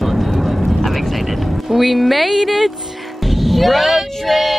I'm excited. We made it! Road trip!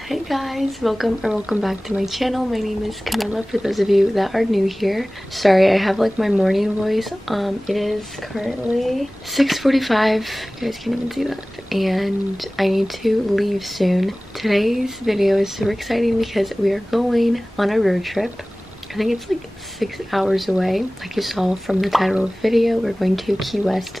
Hey guys, welcome or welcome back to my channel. My name is Camilla for those of you that are new here. Sorry, I have like my morning voice. Um, it is currently 6.45. You guys can't even see that. And I need to leave soon. Today's video is super exciting because we are going on a road trip. I think it's like six hours away. Like you saw from the title of the video, we're going to Key West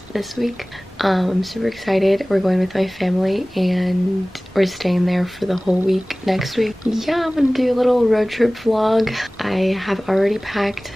this week. Um, I'm super excited. We're going with my family and we're staying there for the whole week next week. Yeah, I'm gonna do a little road trip vlog. I have already packed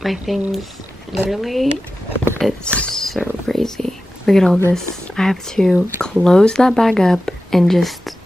my things literally. It's so crazy. Look at all this. I have to close that bag up and just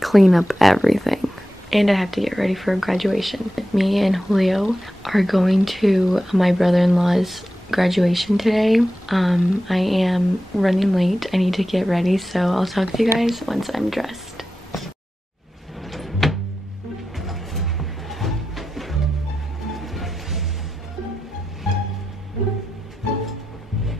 clean up everything and I have to get ready for graduation. Me and Julio are going to my brother-in-law's graduation today. Um, I am running late. I need to get ready, so I'll talk to you guys once I'm dressed.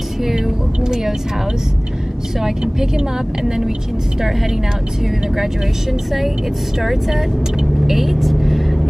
To Julio's house so I can pick him up and then we can start heading out to the graduation site. It starts at 8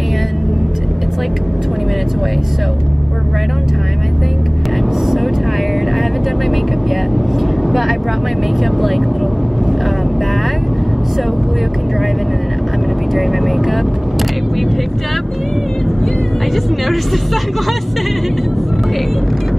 and it's like 20 minutes away. So we're right on time, I think. I'm so tired. I haven't done my makeup yet, but I brought my makeup like little um, bag so Julio can drive in and then I'm gonna be doing my makeup. Okay, we picked up. I just noticed the sunglasses. okay,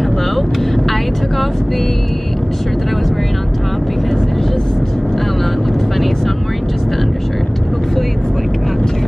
hello. I took off the shirt that I was wearing on top because it was just, I don't know, it looked funny. So I'm wearing just the undershirt. Hopefully it's like not too,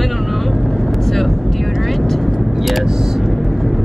I don't know. So deodorant, Yes.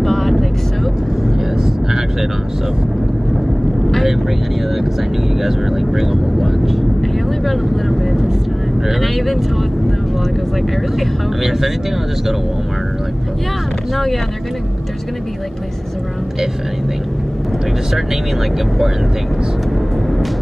bod, like soap. Yes. I actually don't have soap. I I, didn't bring any of that because I knew you guys were like bring a whole bunch. I only brought a little bit this time. And I Really? even told the vlog, I was like, I really hope. I mean, if anything. I'll just go to Walmart or like. Publix Yeah, no, yeah, they're gonna, there's gonna be like places around. If anything, like just start naming like important things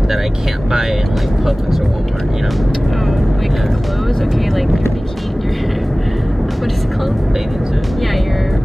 that I can't buy in like Publix or Walmart. You know, Oh, like Yeah. clothes? Okay, like your bikini, your, what is it called? bathing suit. Yeah, your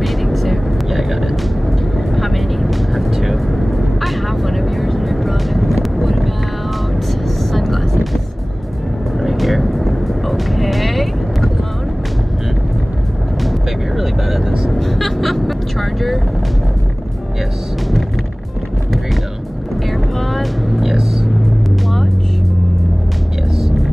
bathing suit. Yeah, I got it. How many? I have two. I have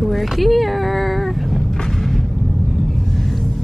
We're here.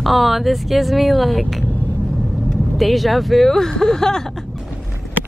Aw, this gives me like deja vu.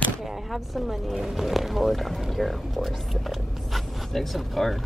okay, I have some money in here. Hold on, your horses. Take some card.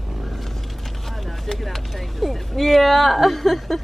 Yeah.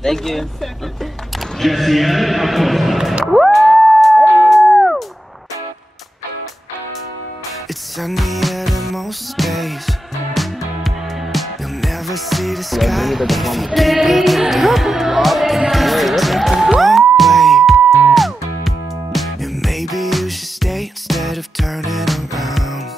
Thank you. Jesse It's sunny out of most days. You'll never see the sky if you keep looking down. And if you take the wrong way, then maybe you should stay instead of turning around.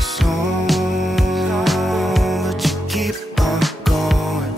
So would you keep on going?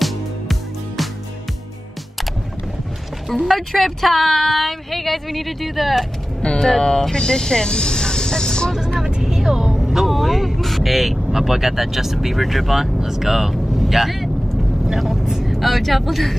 Road trip time! Hey guys, we need to do the the Aw. tradition. That squirrel doesn't have a tail. No Hey, my boy got that Justin Bieber drip on. Let's go. Yeah. No. Oh, chapel. okay,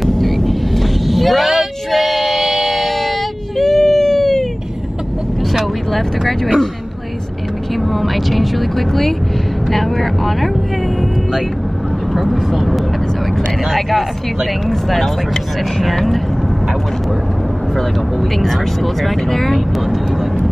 three. Road trip! So we left the graduation place and we came home. I changed really quickly. Now we're on our way. Like, it probably felt really. I'm so excited. I got a few Like, things that's like just in hand. I wouldn't work for like a whole week. Things for schools back there.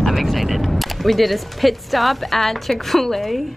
I'm excited. We did a pit stop at Chick-fil-A.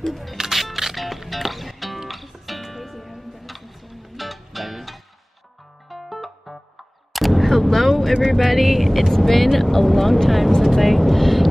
Hello everybody. It's been a long time since I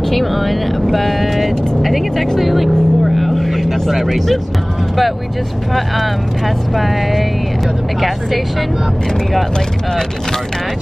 came on, but I think it's actually like four hours. That's what I. But we just um, passed by a gas station and we got like a It's hard to snack.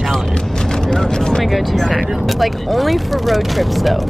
This is my go-to snack. Like only for road trips though.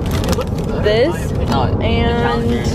This And-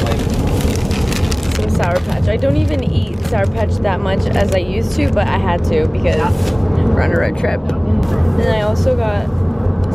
some Sour Patch. I don't even eat Sour Patch that much as I used to, but I had to because we're on a road trip. And I also got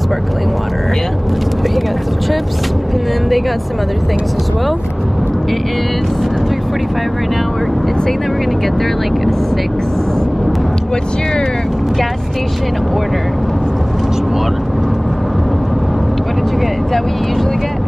sparkling water. Yeah. We got some chips, and then they got some other things as well. It is 3:45 right now. We're it's saying that we're gonna get there like at six. What's your gas station order? Just water. What did you get? Is that what you usually get?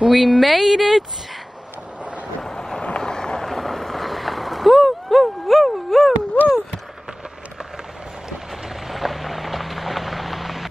We made it! Woo, woo, woo, woo, woo!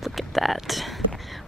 Look at that.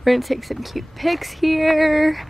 We're gonna take some cute pics here.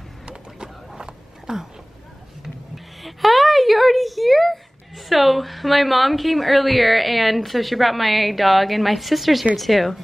Oh. Hi, you already here? So, my mom came earlier and so she brought my dog and my sister's here too.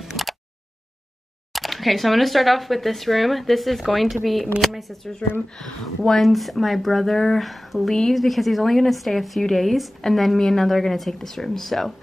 Okay, so I'm gonna start off with this room. This is going to be me and my sister's room once my brother leaves because he's only gonna stay a few days and then me and Nanda are gonna take this room. So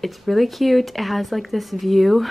it's really cute. It has like this view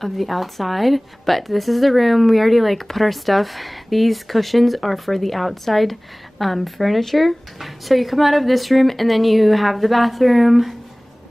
of the outside, but this is the room. We already like put our stuff. These cushions are for the outside um, furniture. So you come out of this room and then you have the bathroom.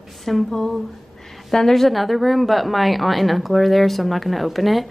Simple then there's another room, but my aunt and uncle are there, so I'm not gonna open it.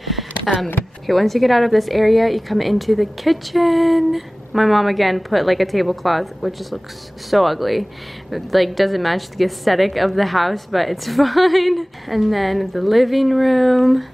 Um, okay, once you get out of this area, you come into the kitchen. My mom again put like a tablecloth, which just looks so ugly. It, like doesn't match the aesthetic of the house, but it's fine. And then the living room.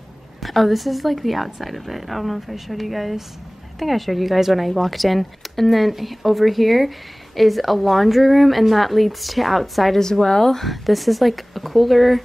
Oh, this is like the outside of it. I don't know if I showed you guys. I think I showed you guys when I walked in. And then over here is a laundry room and that leads to outside as well. This is like a cooler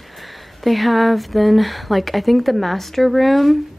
they have. Then like I think the master room,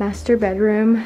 master bedroom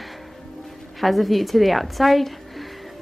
has a view to the outside.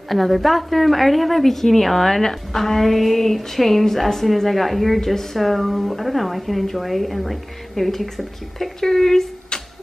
Another bathroom. I already have my bikini on. I changed as soon as I got here just so, I don't know, I can enjoy and like maybe take some cute pictures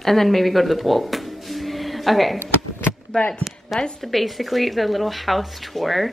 and then maybe go to the pool. Okay, but that's the, basically the little house tour.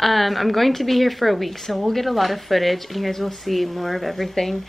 Um, I'm going to be here for a week, so we'll get a lot of footage and you guys will see more of everything.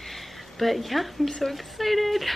But yeah, I'm so excited.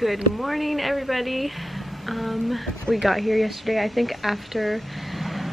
Good morning, everybody. Um, we got here yesterday, I think after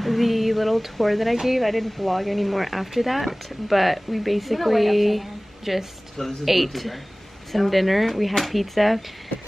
the little tour that I gave. I didn't vlog anymore after that, but we basically just So ate Bluetooth, right? some dinner. We had pizza.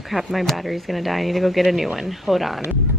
Crap, my battery's gonna die. I need to go get a new one. Hold on.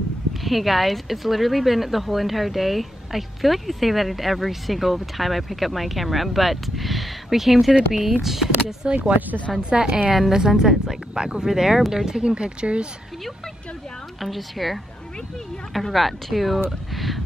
Hey guys, it's literally been the whole entire day. I feel like I say that at every single time I pick up my camera, but we came to the beach just to like watch the sunset and the sunset's like back over there. They're taking pictures. Can you like go down? I'm just here. You're making me I forgot to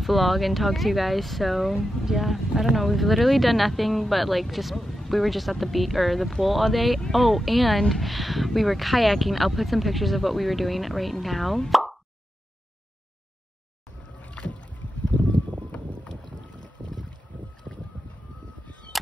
vlog and talk to you guys, so yeah, I don't know. We've literally done nothing but like just we were just at the beach or the pool all day. Oh, and we were kayaking. I'll put some pictures of what we were doing right now.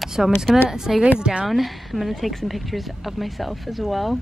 So I'm just gonna set you guys down. I'm gonna take some pictures of myself as well.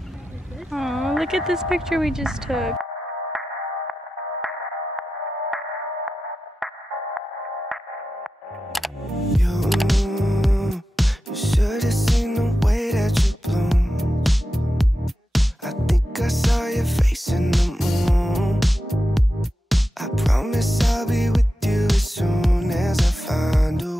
Oh, look at this picture we just took.